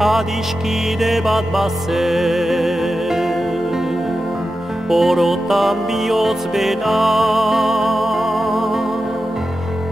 adiskide bat bazen, orotan bihotz bena.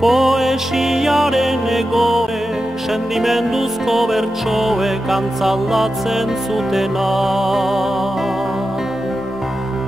Poesiaren egoe, sendimenduzko bertsoek antzaldatzen zutena.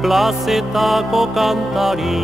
Plazetako kantari,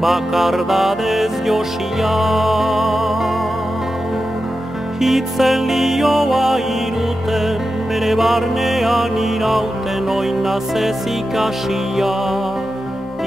bakardadez josia. Hitzen lioa iruten, bere barnean irauten oinaz ez ikasia,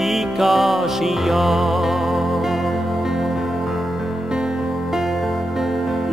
ikasia.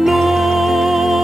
Nunago,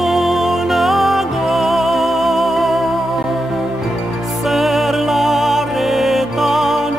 zer larretan,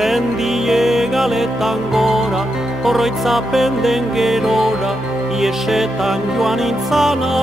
mendie galetan horroitzapen den gerora, iesetan joan intzana.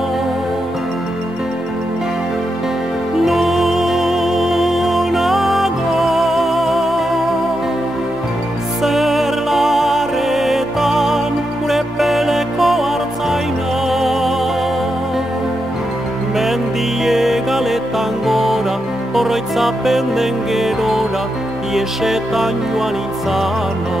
Horroitzapen den gerora, iesetan joan itzana.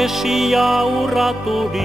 Esia urraturik,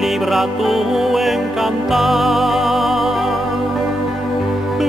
libratuen kanta.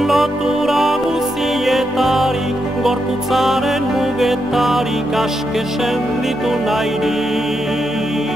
Lotura guzietarik, gorputzaren mugetarik askesen ditu nahirik.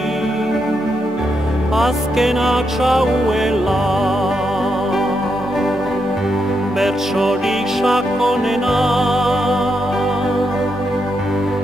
Azken atxauela, bertsorik sakonena.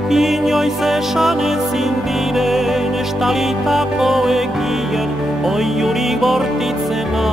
Inoiz esan ezin diren estalitako egien Oiuri bortitzena,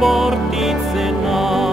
bortitzena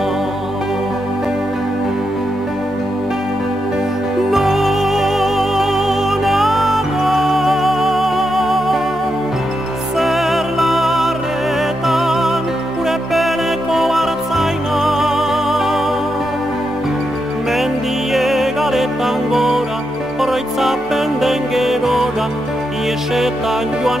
garetan gora, horroitzapen den gerora, iesetan joan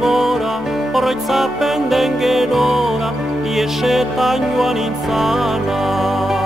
gora, horroitzapen den gerora, iesetan joan intzana.